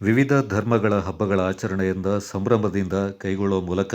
ವಿವಿಧ ಧರ್ಮಗಳ ಹಬ್ಬಗಳ ಆಚರಣೆಯಿಂದ ಸಂಭ್ರಮದಿಂದ ಕೈಗೊಳ್ಳುವ ಮೂಲಕ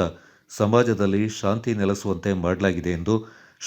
ಸಮಾಜದಲ್ಲಿ ಶಾಂತಿ ನೆಲೆಸುವಂತೆ ಮಾಡಲಾಗಿದೆ ಎಂದು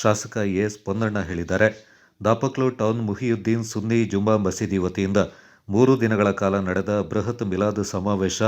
ಶಾಸಕ ಎಸ್. ಪೊನ್ನಣ್ಣ ಹೇಳಿದ್ದಾರೆ. ದಾಪಕ್ಲು ಟೌನ್ ಮುಹಿಯುದ್ದೀನ್ ಸುನ್ನಿ ಜುಮ್ಮಾ ಮಸೀದಿ ವತಿಯಿಂದ ಮೂರು ದಿನಗಳ ಕಾಲ ನಡೆದ ಬೃಹತ್ ಮಿಲಾದ್ ಸಮಾವೇಶ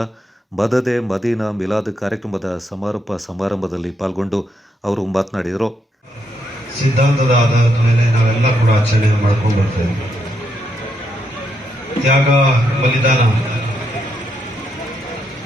ಬದದೆ ಮದೀನಾ ಮಿಲಾದ್ ಕಾರ್ಯಕ್ರಮದ ಸಮಾರೋಪ ಸಮಾರಂಭದಲ್ಲಿ ಪಾಲ್ಗೊಂಡು ಅವರು ಮಾತನಾಡಿದರು. ಸಿದ್ಧಾಂತದ ಆಧಾರದ ಮೇಲೆ ನಾವೆಲ್ಲ ಕೂಡ ಆಚರಣೆ ಮಾಡ್ಕೊಂಡು ಬರ್ತೇವೆ. ತ್ಯಾಗ, ಬಲಿದಾನ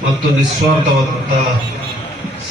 ಮತ್ತು ನಿಸ್ವಾರ್ಥವಂತ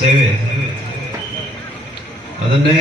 ಸೇವೆ. ಅದನ್ನೇ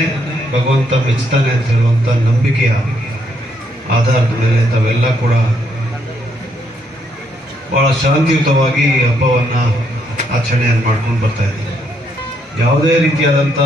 ಭಗವಂತ ಮೆಚ್ಚುತ್ತಾನೆ ಅಂತ ಹೇಳುವಂಥ ನಂಬಿಕೆಯ ಆಧಾರದ ಮೇಲೆ ತಾವೆಲ್ಲ ಕೂಡ ಬಹಳ ಶಾಂತಿಯುತವಾಗಿ ಹಬ್ಬವನ್ನು ಆಚರಣೆಯನ್ನು ಮಾಡ್ಕೊಂಡು ಬರ್ತಾ ಇದ್ದೀವಿ ಯಾವುದೇ ರೀತಿಯಾದಂಥ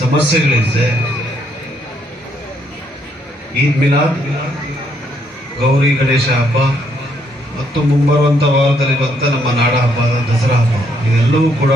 ಸಮಸ್ಯೆಗಳಿದೆ ಈದ್ ಮಿಲಾದ್, ಗೌರಿ ಗಣೇಶ ಹಬ್ಬ ಮತ್ತು ಮುಂಬರುವಂಥ ವಾರದಲ್ಲಿ ಬಂತ ನಮ್ಮ ನಾಡ ಹಬ್ಬ ದಸರಾ ಹಬ್ಬ. ಇದೆಲ್ಲವೂ ಕೂಡ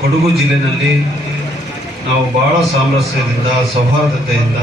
ಕೊಡಗು ಜಿಲ್ಲೆನಲ್ಲಿ ನಾವು ಬಹಳ ಸಾಮರಸ್ಯದಿಂದ, ಸೌಹಾರ್ದತೆಯಿಂದ,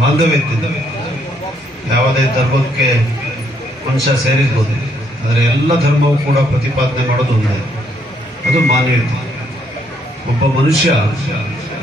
ಬಾಂಧವ್ಯದಿಂದ ಯಾವುದೇ ಧರ್ಮಕ್ಕೆ ಮನುಷ್ಯ ಸೇರಿರ್ಬೋದು. ಆದರೆ ಎಲ್ಲ ಧರ್ಮವೂ ಕೂಡ ಪ್ರತಿಪಾದನೆ ಮಾಡೋದು ಒಂದೇ. ಅದು ಮಾನ್ಯತೆ. ಒಬ್ಬ ಮನುಷ್ಯ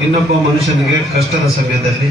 ಇನ್ನೊಬ್ಬ ಮನುಷ್ಯನಿಗೆ ಕಷ್ಟದ ಸಮಯದಲ್ಲಿ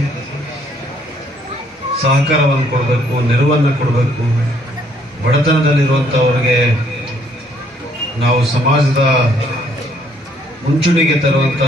ಸಹಕಾರವನ್ನು ಕೊಡಬೇಕು, ನೆರವನ್ನು ಕೊಡಬೇಕು. ಬಡತನದಲ್ಲಿರುವಂಥವ್ರಿಗೆ ನಾವು ಸಮಾಜದ ಮುಂಚೂಣಿಗೆ ತರುವಂಥ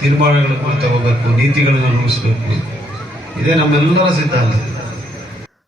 ತೀರ್ಮಾನಗಳನ್ನು ತಗೋಬೇಕು ನೀತಿಗಳನ್ನು ರೂಪಿಸಬೇಕು. ಇದೇ ನಮ್ಮೆಲ್ಲರ ಸಿದ್ಧಾಂತ.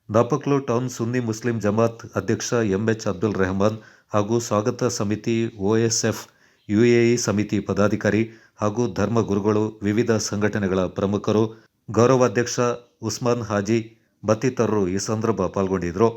ದಾಪಕ್ಲು ಟೌನ್ ಸುನ್ನಿ ಮುಸ್ಲಿಂ ಜಮಾತ್ ಅಧ್ಯಕ್ಷ ಎಂಎಚ್ ಅಬ್ದುಲ್ ರೆಹಮಾನ್ ಹಾಗೂ ಸ್ವಾಗತ ಸಮಿತಿ ಒಎಸ್ಎಫ್ ಯುಎಇ ಸಮಿತಿ ಪದಾಧಿಕಾರಿ ಹಾಗೂ ಧರ್ಮ ಗುರುಗಳು ವಿವಿಧ ಸಂಘಟನೆಗಳ ಪ್ರಮುಖರು, ಗೌರವಾಧ್ಯಕ್ಷ ಉಸ್ಮಾನ್ ಹಾಜಿ ಮತ್ತಿತರರು ಈ ಸಂದರ್ಭ ಪಾಲ್ಗೊಂಡಿದ್ದರು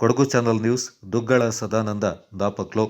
Kodagu channel news Duggala Sadananda Dapaklo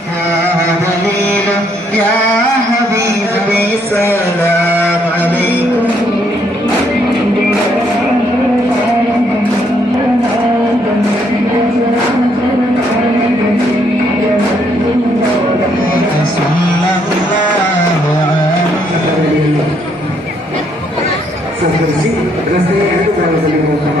bersih dan itu kalau saya.